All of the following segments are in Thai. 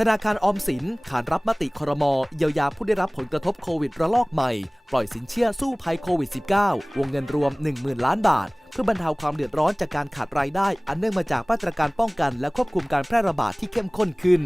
ธนาคารออมสินขานรับมติครมเยียวยาผู้ได้รับผลกระทบโควิดระลอกใหม่ ปล่อยสินเชื่อสู้ภัยโควิด -19 วงเงินรวม 10,000 ล้านบาท เพื่อบรรเทาความเดือดร้อนจากการขาดรายได้ อันเนื่องมาจากมาตรการป้องกันและควบคุมการแพร่ระบาดที่เข้มข้นขึ้น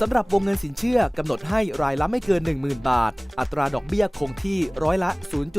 สำหรับวงเงินสินเชื่อกำหนดให้รายละไม่เกิน 10,000 บาท อัตราดอกเบี้ยคงที่ร้อยละ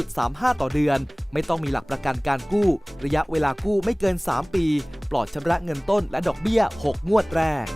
0.35 ต่อเดือน ไม่ต้องมีหลักประกันการกู้ ระยะเวลากู้ไม่เกิน 3 ปี ปลอดชำระเงินต้นและดอกเบี้ย 6 งวดแรก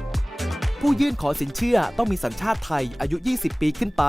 ผู้ยื่นขอสินเชื่อต้องมีสัญชาติไทยอายุ 20 ปีขึ้นไป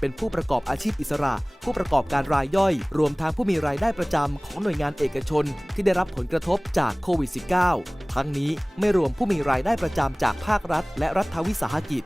เป็นผู้ประกอบอาชีพอิสระ ผู้ประกอบการรายย่อย รวมทั้งผู้มีรายได้ประจำของหน่วยงานเอกชน ที่ได้รับผลกระทบจากโควิด -19 ทั้งนี้ไม่รวมผู้มีรายได้ประจำจากภาครัฐ และรัฐวิสาหกิจ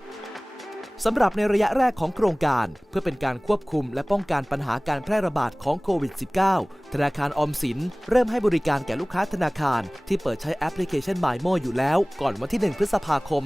สำหรับในระยะแรกของโครงการ เพื่อเป็นการควบคุมและป้องกันปัญหาการแพร่ระบาดของโควิด -19 ธนาคารออมสิน เริ่มให้บริการแก่ลูกค้าธนาคาร ที่เปิดใช้แอปพลิเคชัน m y m o อยู่แล้ว ก่อนวันที่ 1 พฤษภาคม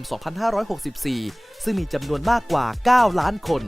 2564 ซึ่งมีจำนวนมากกว่า 9 ล้านคน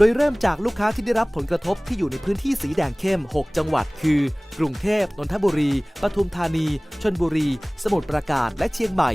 โดยเริ่มจากลูกค้าที่ได้รับผลกระทบที่อยู่ในพื้นที่สีแดงเข้ม 6 จังหวัด คือ กรุงเทพ นนทบุรี ปทุมธานี ชนบุรี สมุทรปราการและเชียงใหม่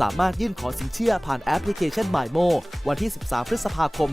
สามารถยื่นขอสินเชื่อผ่านแอปพลิเคชัน m y m o วันที่ 13 พฤษภาคม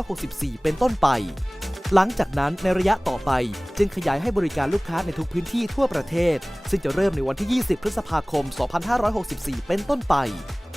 2564 เป็นต้นไปหลังจากนั้นในระยะต่อไป จึงขยายให้บริการลูกค้าในทุกพื้นที่ทั่วประเทศ ซึ่งจะเริ่มในวันที่ 20 พฤษภาคม 2564 เป็นต้นไป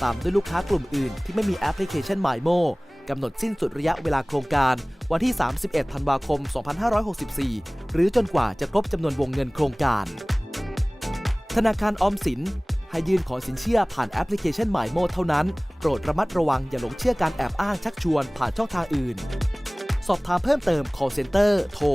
ตามด้วยลูกค้ากลุ่มอื่นที่ไม่มีแอปพลิเคชัน m y m o กำหนดสิ้นสุดระยะเวลาโครงการ วันที่ 31 ธันวาคม 2564 หรือจนกว่าจะครบจำนวนวงเงินโครงการ ธนาคารออมสิน ให้ยื่นขอสินเชื่อผ่านแอปพลิเคชันหมายโมเท่านั้น โปรดระมัดระวังอย่าหลงเชื่อการแอบอ้างชักชวนผ่านช่องทางอื่น สอบถามเพิ่มเติม call center โทร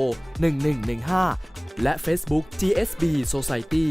1115 และ Facebook GSB Society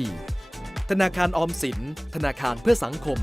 ธนาคารออมสิน ธนาคารเพื่อสังคม